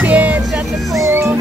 kids at the pool.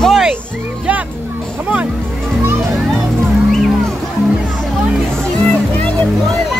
Corey, jump. Come on.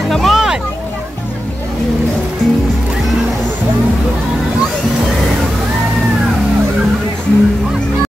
Come on.